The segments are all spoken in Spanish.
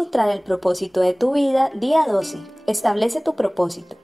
encontrar el propósito de tu vida, día 12. Establece tu propósito.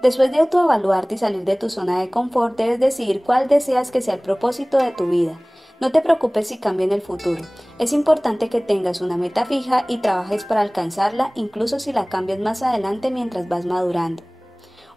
Después de autoevaluarte y salir de tu zona de confort, debes decidir cuál deseas que sea el propósito de tu vida. No te preocupes si cambia en el futuro. Es importante que tengas una meta fija y trabajes para alcanzarla, incluso si la cambias más adelante mientras vas madurando.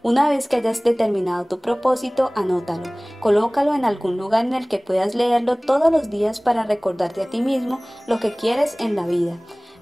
Una vez que hayas determinado tu propósito, anótalo, colócalo en algún lugar en el que puedas leerlo todos los días para recordarte a ti mismo lo que quieres en la vida.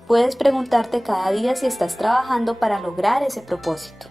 Puedes preguntarte cada día si estás trabajando para lograr ese propósito.